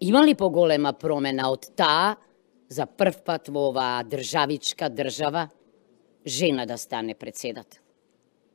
Има ли поголема промена од таа за прв пат во оваа државичка држава жена да стане председател?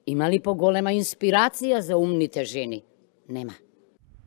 Има ли поголема инспирација за умните жени? Нема.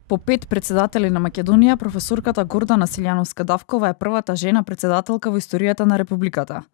По пет председатели на Македонија, професорката Гордана Силјановска Давкова е првата жена председателка во историјата на Републиката.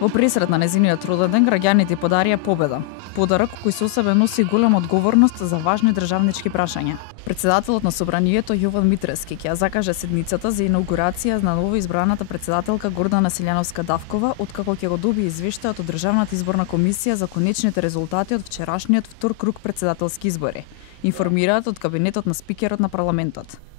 Во пресред на незиниот роденден, граѓаните подарија победа. Подарок кој со себе носи голема одговорност за важни државнички прашања. Председателот на собранието Јован Митрески ќе закаже седницата за инаугурација на ново избраната председателка Гордана Силјановска Давкова, откако ќе го доби извештајот од Државната изборна комисија за конечните резултати од вчерашниот втор круг председателски избори информираат од кабинетот на спикерот на парламентот.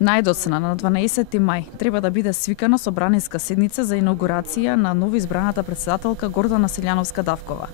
Најдоцна на 12 мај треба да биде свикана собраниска седница за инаугурација на новоизбраната председателка Гордана Селјановска Давкова.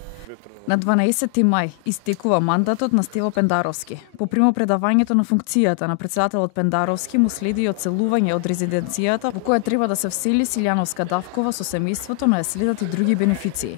На 12 мај истекува мандатот на Стево Пендаровски. По примопредавањето на функцијата на председателот Пендаровски му следи и оцелување од резиденцијата во која треба да се всели Силјановска Давкова со семејството, но ја следат и други бенефиции.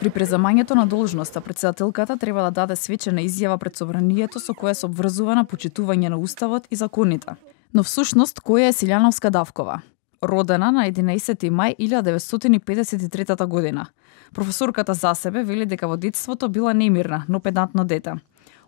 При преземањето на должноста, председателката треба да даде свечена изјава пред собранието со која се обврзува на почитување на уставот и законите. Но всушност, која е Силјановска Давкова? Родена на 11 мај 1953 година. Професорката за себе вели дека во детството била немирна, но педантно дете.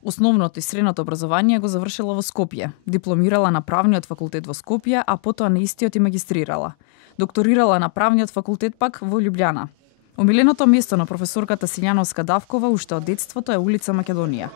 Основното и средното образование го завршила во Скопје. Дипломирала на правниот факултет во Скопје, а потоа на истиот и магистрирала. Докторирала на правниот факултет пак во Лјубљана. Омиленото место на професорката Силјановска Давкова уште од детството е улица Македонија.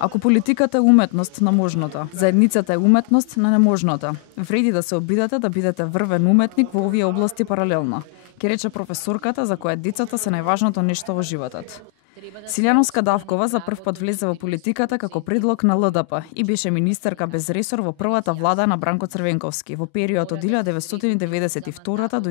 Ако политиката е уметност на можното, заедницата е уметност на неможното, вреди да се обидете да бидете врвен уметник во овие области паралелно, ке рече професорката за која децата се најважното нешто во животот. Силјановска Давкова за прв пат влезе во политиката како предлог на ЛДП и беше министерка без ресор во првата влада на Бранко Црвенковски во период од 1992 до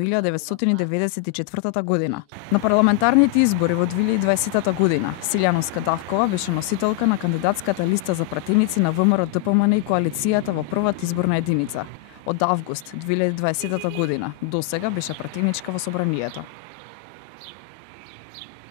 1994 година. На парламентарните избори во 2020 година Силјановска Давкова беше носителка на кандидатската листа за пратеници на ВМРО ДПМН и коалицијата во првата изборна единица. Од август 2020 година до сега беше пратеничка во собранието.